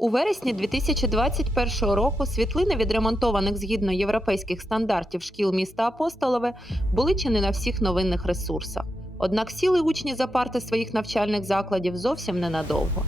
У вересні 2021 року світлини відремонтованих згідно європейських стандартів шкіл міста Апостолове були чи не на всіх новинних ресурсах. Однак сіли учні за парти своїх навчальних закладів зовсім ненадовго.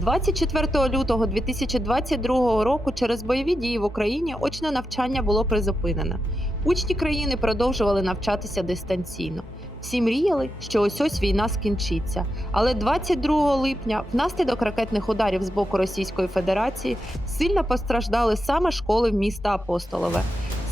24 лютого 2022 року через бойові дії в Україні очне навчання було призупинено. Учні країни продовжували навчатися дистанційно. Всі мріяли, що ось ось війна скінчиться. Але 22 липня, внаслідок ракетних ударів з боку Російської Федерації, сильно постраждали саме школи міста Апостолове.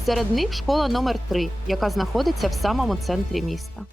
Серед них школа номер 3 яка знаходиться в самому центрі міста.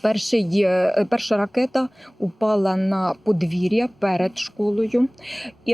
Перший, е, перша ракета упала на подвір'я перед школою,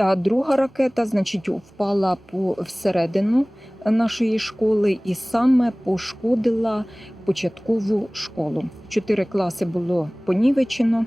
а друга ракета, значить, впала по всередину нашої школи і саме пошкодила початкову школу. Чотири класи було понівечено.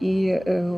І е,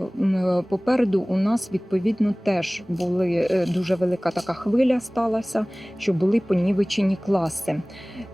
попереду у нас відповідно теж були е, дуже велика така хвиля сталася, що були понівечені класи.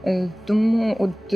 Е, Тому, от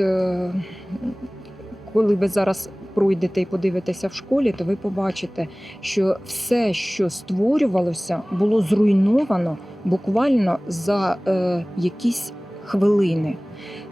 коли ви зараз пройдете і подивитеся в школі, то ви побачите, що все, що створювалося, було зруйновано буквально за якісь хвилини.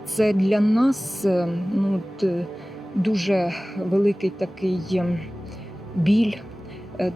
Це для нас е, ну, е, дуже великий такий е, біль,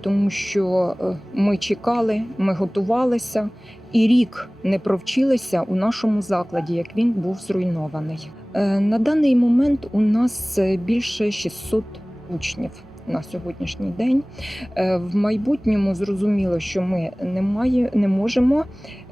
тому що ми чекали, ми готувалися, і рік не провчилися у нашому закладі, як він був зруйнований. На даний момент у нас більше 600 учнів на сьогоднішній день. Е, В майбутньому зрозуміло, що ми не, має, не можемо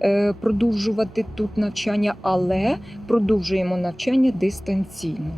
е, продовжувати тут навчання, але продовжуємо навчання дистанційно.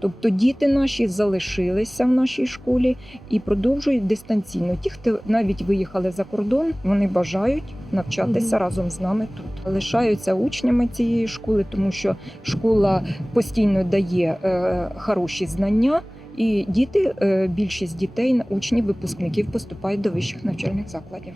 Тобто діти наші залишилися в нашій школі і продовжують дистанційно. Ті, хто навіть виїхали за кордон, вони бажають навчатися Мгм. разом з нами тут. Лишаються учнями цієї школи, тому що школа постійно дає е, хороші знання. І діти, е, більшість дітей, учнів, випускників поступають до вищих навчальних закладів.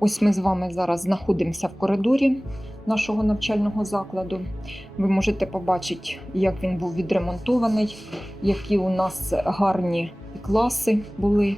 Ось ми з вами зараз знаходимося в коридорі нашого навчального закладу. Ви можете побачити, як він був відремонтований, які у нас гарні класи були.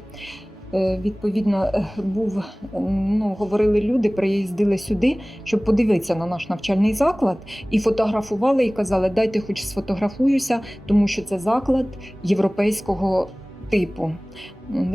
Е, Відповідно, е, був, ну, говорили люди, приїздили сюди, щоб подивитися на наш навчальний заклад, і фотографували, і казали, дайте хоч сфотографуюся, тому що це заклад європейського типу.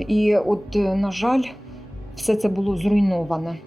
І от, е, на жаль, все це було зруйноване.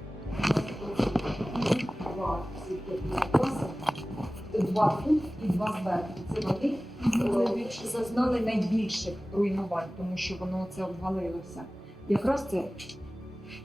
Два тут і два зверху. Це вони е, зазнали найбільших руйнувань, тому що воно це обвалилося. Якраз це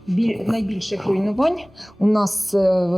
бі- найбільших руйнувань. У нас е,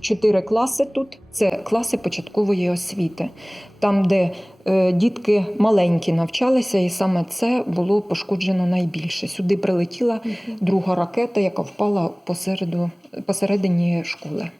чотири класи тут. Це класи початкової освіти, там, де е, дітки маленькі навчалися, і саме це було пошкоджено найбільше. Сюди прилетіла друга ракета, яка впала посереду, посередині школи.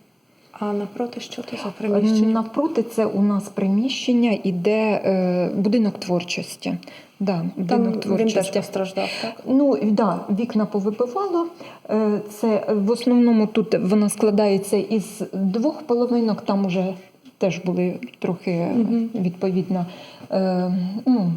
А напроти що то за Навпроти це у нас приміщення іде е, будинок творчості. Да, Там Він теж постраждав, так? Ну да, вікна повибивало. Е, Це в основному тут вона складається із двох половинок. Там уже теж були трохи відповідно е, ну,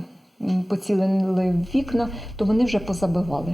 поцілили вікна, то вони вже позабивали.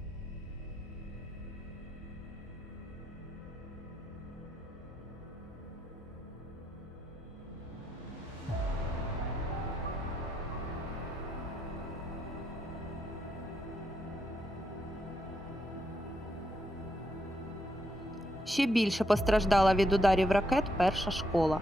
Ще більше постраждала від ударів ракет перша школа.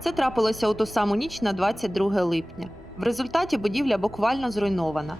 Це трапилося у ту саму ніч на 22 липня. В результаті будівля буквально зруйнована.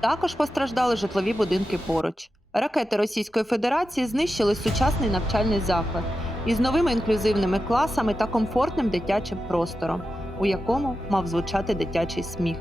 Також постраждали житлові будинки поруч. Ракети Російської Федерації знищили сучасний навчальний заклад із новими інклюзивними класами та комфортним дитячим простором, у якому мав звучати дитячий сміх.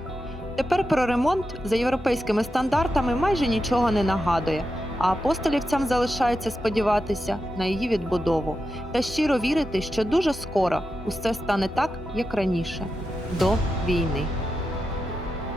Тепер про ремонт за європейськими стандартами майже нічого не нагадує, а апостолівцям залишається сподіватися на її відбудову та щиро вірити, що дуже скоро усе стане так, як раніше, до війни.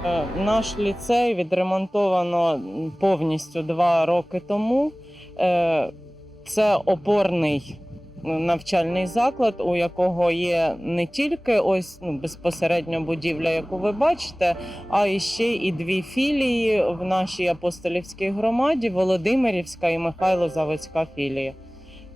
Е, Наш ліцей відремонтовано повністю два роки тому. Е, Це опорний навчальний заклад, у якого є не тільки ось ну, безпосередньо будівля, яку ви бачите, а і ще і дві філії в нашій апостолівській громаді: Володимирівська і Михайло-Заводська філія.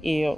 І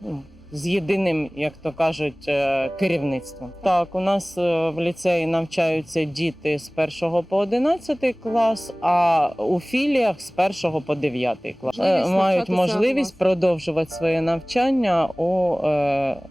ну, з єдиним, як то кажуть, е, керівництвом. Так, у нас е, в ліцеї навчаються діти з 1 по 11 клас, а у філіях з 1 по 9 клас. Е, Можливість Мають можливість продовжувати своє навчання у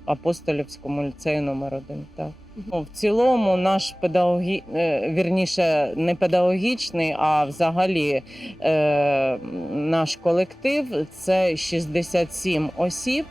апостолівському ліцеї номер 1 Так. Ну, В цілому наш педагогі... вірніше не педагогічний, а взагалі е, наш колектив це 67 осіб,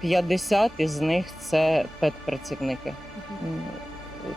50 із них це педпрацівники.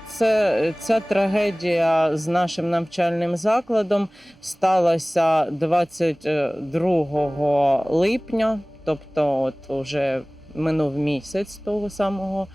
Це ця трагедія з нашим навчальним закладом сталася 22 липня, тобто, от уже минув місяць того самого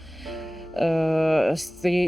е,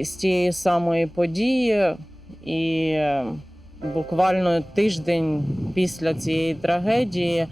з тієї самої події, і е, буквально тиждень після цієї трагедії е,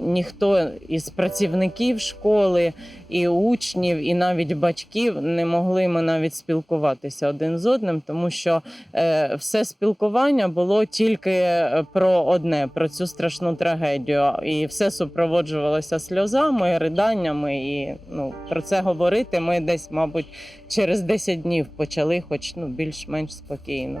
ніхто із працівників школи, і учнів, і навіть батьків не могли ми навіть спілкуватися один з одним, тому що е, все спілкування було тільки е, про одне, про цю страшну трагедію, і все супроводжувалося сльозами, riданнями. І ну про це говорити ми десь, мабуть, через 10 днів почали, хоч ну більш-менш спокійно,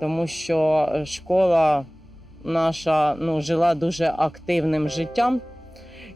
тому що е, школа наша ну жила дуже активним життям.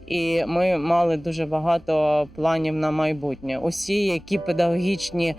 І ми мали дуже багато планів на майбутнє. Усі, які педагогічні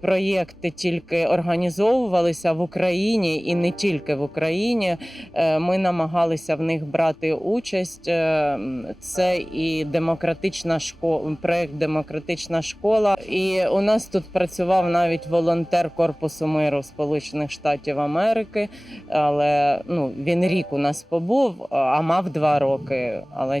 проєкти тільки організовувалися в Україні і не тільки в Україні, е, ми намагалися в них брати участь. Е, Це і демократична школа, проєкт Демократична школа. І у нас тут працював навіть волонтер Корпусу миру Сполучених Штатів Америки але ну він рік у нас побув, а мав два роки. Але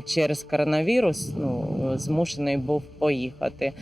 через коронавірус ну змушений був поїхати.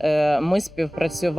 Е, Ми співпрацювали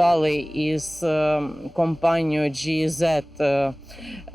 із е, компанією GZ. е,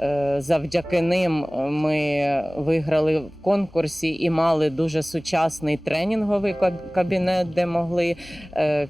е, Завдяки ним ми виграли в конкурсі і мали дуже сучасний тренінговий кабінет, де могли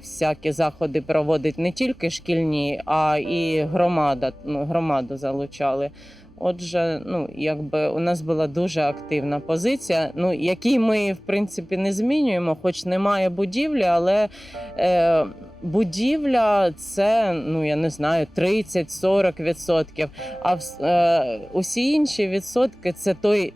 всякі заходи проводити не тільки шкільні, а і громада. Ну, громаду залучали. Отже, ну якби у нас була дуже активна позиція, ну який ми в принципі не змінюємо, хоч немає будівлі, але е, будівля це ну я не знаю 30-40 відсотків. А е, усі інші відсотки це той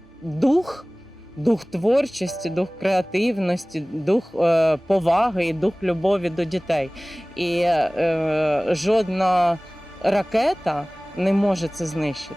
дух. Дух творчості, дух креативності, дух е, поваги і дух любові до дітей. І е, жодна ракета не може це знищити.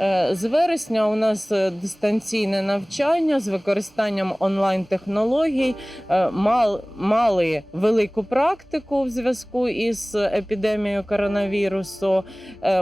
Е, З вересня у нас е, дистанційне навчання з використанням онлайн-технологій. Е, Мал, мали велику практику в зв'язку із епідемією коронавірусу.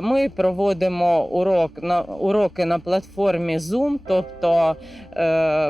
Ми проводимо урок на уроки на платформі Zoom, тобто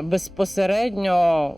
безпосередньо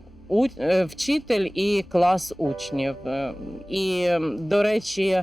вчитель і клас учнів. Е, І, до речі,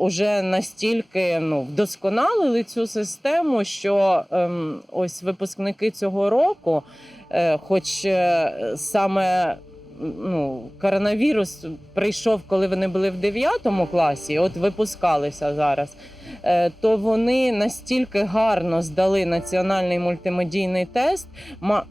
вже настільки ну, вдосконалили цю систему, що ем, ось випускники цього року, е, хоч е, саме ну, коронавірус прийшов, коли вони були в 9 класі, от випускалися зараз. е, То вони настільки гарно здали національний мультимедійний тест,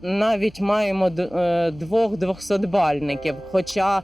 навіть маємо е, двох двохсотбальників. Хоча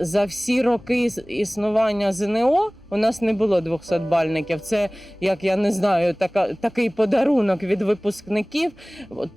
за всі роки існування ЗНО у нас не було двохсотбальників. Це як я не знаю, така такий подарунок від випускників.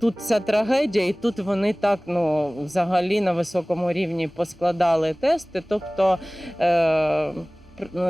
Тут ця трагедія, і тут вони так ну взагалі на високому рівні поскладали тести. Тобто е,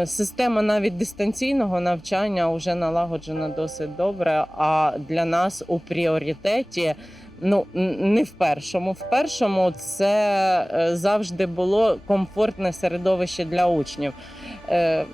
система навіть дистанційного навчання вже налагоджена досить добре. А для нас у пріоритеті. Ну, не в першому. В першому це е, завжди було комфортне середовище для учнів. Е,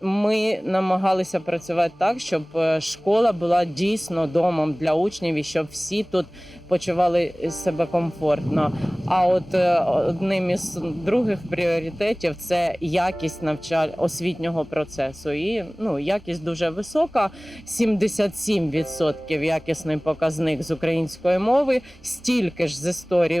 ми намагалися працювати так, щоб е, школа була дійсно домом для учнів і щоб всі тут почували себе комфортно. А от е, одним із других пріоритетів це якість навчаль освітнього процесу. І ну якість дуже висока. 77% якісний показник з української мови, стільки ж з історії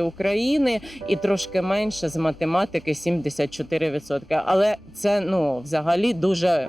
України, і трошки менше з математики 74%. Але це ну взагалі дуже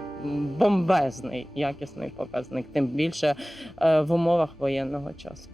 бомбезний якісний показник, тим більше е, в умовах воєнного часу.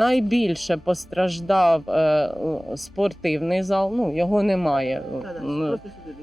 Найбільше постраждав е, спортивний зал. Ну його немає.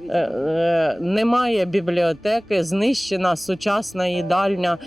Е, е, Немає бібліотеки, знищена сучасна їдальня.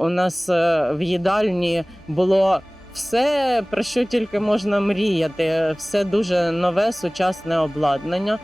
У нас в їдальні було все, про що тільки можна мріяти. Все дуже нове, сучасне обладнання.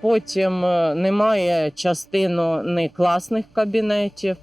Потім немає частини класних кабінетів,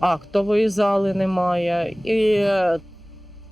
актової зали немає. І е,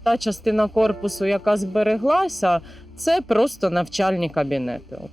та частина корпусу, яка збереглася, це просто навчальні кабінети. От.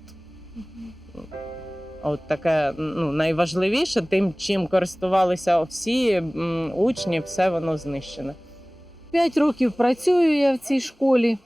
От таке ну, найважливіше, тим, чим користувалися всі учні, все воно знищене. П'ять років працюю я в цій школі.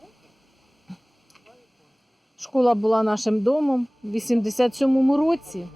Школа була нашим домом. У 87-му році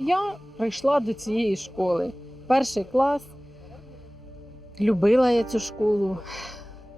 я прийшла до цієї школи. Перший клас. Любила я цю школу.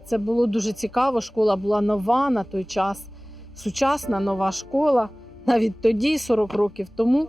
Це було дуже цікаво. Школа була нова на той час. Сучасна нова школа. Навіть тоді, 40 років тому.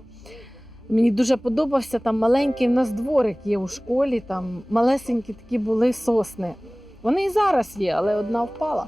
Мені дуже подобався там маленький в нас дворик є у школі, там малесенькі такі були сосни. Вони і зараз є, але одна впала.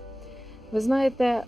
Ви знаєте,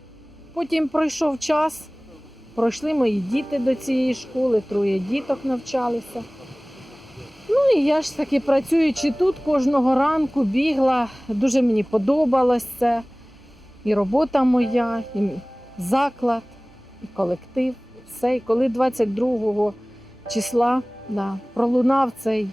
потім пройшов час, пройшли мої діти до цієї школи, троє діток навчалися. І я ж таки працюючи тут кожного ранку бігла, дуже мені подобалось це. І робота моя, і заклад, і колектив, все. І коли 22 числа да, пролунав цей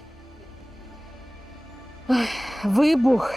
вибух,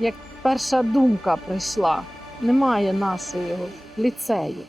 як перша думка прийшла, немає нашого ліцею.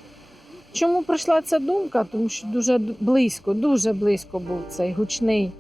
Чому прийшла ця думка? Тому що дуже близько, дуже близько був цей гучний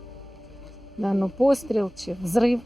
ну, постріл чи взрив.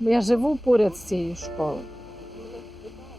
Я живу поряд з цією школою.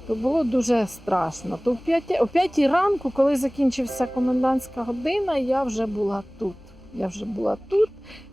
То було дуже страшно. То о п'ятій, ранку, коли закінчився комендантська година, я вже була тут. Я вже була тут,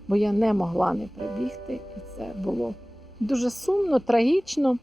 бо я не могла не прибігти. І це було дуже сумно, трагічно.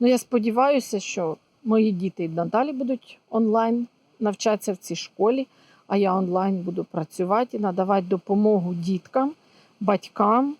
Ну, я сподіваюся, що мої діти надалі будуть онлайн навчатися в цій школі, а я онлайн буду працювати і надавати допомогу діткам, батькам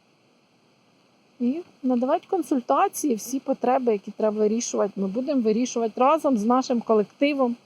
і надавати консультації, всі потреби, які треба вирішувати. Ми будемо вирішувати разом з нашим колективом,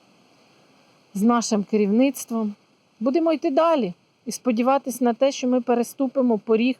з нашим керівництвом. Будемо йти далі і сподіватися на те, що ми переступимо поріг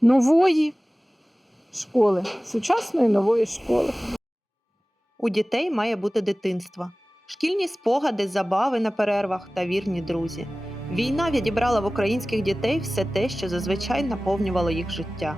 нової школи, сучасної нової школи. У дітей має бути дитинство, шкільні спогади, забави на перервах та вірні друзі. Війна відібрала в українських дітей все те, що зазвичай наповнювало їх життя.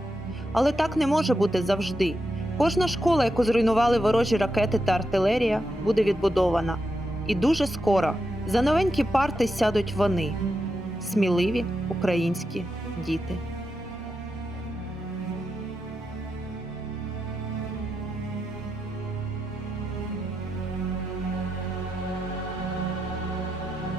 Але так не може бути завжди. Кожна школа, яку зруйнували ворожі ракети та артилерія, буде відбудована. І дуже скоро за новенькі парти сядуть вони сміливі українські діти.